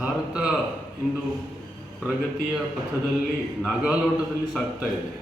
ಭಾರತ ಇಂದು ಪ್ರಗತಿಯ ಪಥದಲ್ಲಿ ನಾಗಾಲೋಟದಲ್ಲಿ ಸಾಗ್ತಾ ಇದೆ.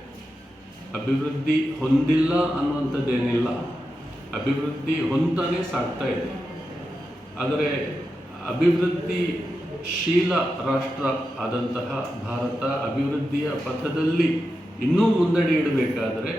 ಅಭಿವೃದ್ಧಿ ಹೊಂದಿಲ್ಲ ಅನ್ನುವಂಥದ್ದೇನಿಲ್ಲ. ಅಭಿವೃದ್ಧಿ ಹೊಂತಾನೆ ಸಾಗ್ತಾ ಇದೆ. ಆದರೆ ಅಭಿವೃದ್ಧಿಶೀಲ ರಾಷ್ಟ್ರ ಆದಂತಹ ಭಾರತ ಅಭಿವೃದ್ಧಿಯ ಪಥದಲ್ಲಿ ಇನ್ನೂ ಮುನ್ನಡೆ ಇಡಬೇಕಾದರೆ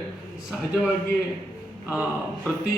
ಸಹಜವಾಗಿಯೇ ಪ್ರತಿ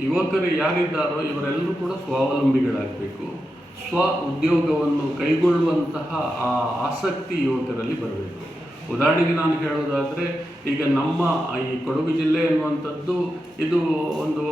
ಯುವಕರು ಯಾರಿದ್ದಾರೋ ಇವರೆಲ್ಲರೂ ಕೂಡ ಸ್ವಾವಲಂಬಿಗಳಾಗಬೇಕು. ಸ್ವ ಉದ್ಯೋಗವನ್ನು ಕೈಗೊಳ್ಳುವಂತಹ ಆ ಆಸಕ್ತಿ ಯುವಕರಲ್ಲಿ ಬರಬೇಕು. ಉದಾಹರಣೆಗೆ ನಾನು ಹೇಳೋದಾದರೆ ಈಗ ನಮ್ಮ ಈ ಕೊಡಗು ಜಿಲ್ಲೆ ಎನ್ನುವಂಥದ್ದು ಇದು ಒಂದು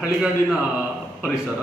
ಹಳಿಗಾಡಿನ ಪರಿಸರ.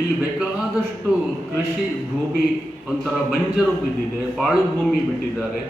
ಇಲ್ಲಿ ಬೇಕಾದಷ್ಟು ಕೃಷಿ ಭೂಮಿ ಒಂಥರ ಬಂಜರು ಬಿದ್ದಿದೆ, ಪಾಳು ಭೂಮಿ ಬಿಟ್ಟಿದ್ದಾರೆ.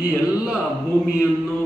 ಈ ಎಲ್ಲ ಭೂಮಿಯನ್ನು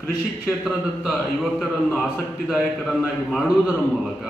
ಕೃಷಿ ಕ್ಷೇತ್ರದತ್ತ ಯುವಕರನ್ನು ಆಸಕ್ತಿದಾಯಕರನ್ನಾಗಿ ಮಾಡುವುದರ ಮೂಲಕ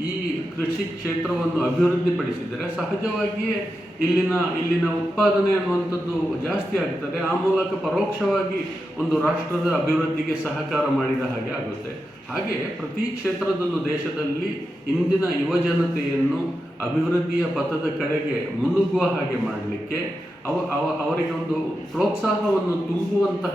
ಈ ಕೃಷಿ ಕ್ಷೇತ್ರವನ್ನು ಅಭಿವೃದ್ಧಿಪಡಿಸಿದರೆ ಸಹಜವಾಗಿಯೇ ಇಲ್ಲಿನ ಇಲ್ಲಿನ ಉತ್ಪಾದನೆ ಅನ್ನುವಂಥದ್ದು ಜಾಸ್ತಿ ಆಗ್ತದೆ. ಆ ಮೂಲಕ ಪರೋಕ್ಷವಾಗಿ ಒಂದು ರಾಷ್ಟ್ರದ ಅಭಿವೃದ್ಧಿಗೆ ಸಹಕಾರ ಮಾಡಿದ ಹಾಗೆ ಆಗುತ್ತೆ. ಹಾಗೆ ಪ್ರತಿ ಕ್ಷೇತ್ರದಲ್ಲೂ ದೇಶದಲ್ಲಿ ಇಂದಿನ ಯುವಜನತೆಯನ್ನು ಅಭಿವೃದ್ಧಿಯ ಪಥದ ಕಡೆಗೆ ಮುನ್ನುಗ್ಗುವ ಹಾಗೆ ಮಾಡಲಿಕ್ಕೆ ಅವ ಅವ, ಅವರಿಗೆ ಒಂದು ಪ್ರೋತ್ಸಾಹವನ್ನು ತುಂಬುವಂತಹ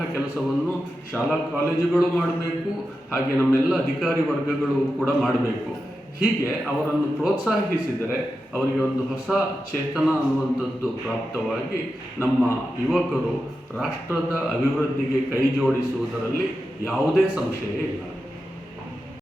ಕೆಲಸವನ್ನು ಶಾಲಾ ಕಾಲೇಜುಗಳು ಮಾಡಬೇಕು, ಹಾಗೆ ನಮ್ಮೆಲ್ಲ ಅಧಿಕಾರಿ ವರ್ಗಗಳು ಕೂಡ ಮಾಡಬೇಕು. ಹೀಗೆ ಅವರನ್ನು ಪ್ರೋತ್ಸಾಹಿಸಿದರೆ ಅವರಿಗೆ ಒಂದು ಹೊಸ ಚೇತನ ಅನ್ನುವಂಥದ್ದು ಪ್ರಾಪ್ತವಾಗಿ ನಮ್ಮ ಯುವಕರು ರಾಷ್ಟ್ರದ ಅಭಿವೃದ್ಧಿಗೆ ಕೈ ಜೋಡಿಸುವುದರಲ್ಲಿ ಯಾವುದೇ ಸಂಶಯ ಇಲ್ಲ.